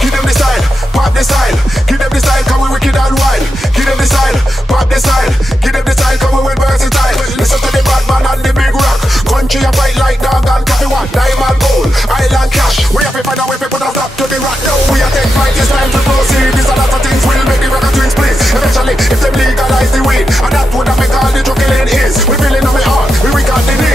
Give them the style, pop the style. Give them the style, come we wicked and wild. Give them the style, pop the style. Give them the style, come we win versatile. Listen to the bad man and the big rock. Country a fight like dog and coffee one. Diamond gold, island cash. We have to find a way to put a stop to the rock. Now we are take fight, it's time to proceed. These are lots of things will make the record twins please. Eventually, if they legalize the weed, and that would have make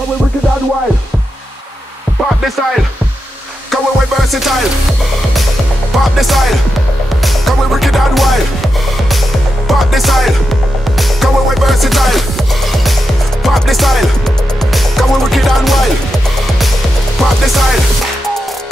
Cause we wicked and wild. Pop the style. Cause we versatile. Pop the style. Cause we wicked and wild. Pop the style. Cause we versatile. Pop the style. Cause we wicked and wild. Pop the style.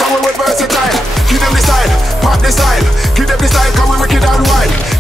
Cause we versatile. Give them the style. Pop the style. Give them the style. Cause we wicked and wild.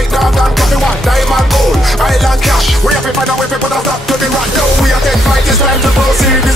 right now than coffee one Diamond gold, island cash We have to find a way to put a stop to the rat. No, we are dead fight, it's time to proceed.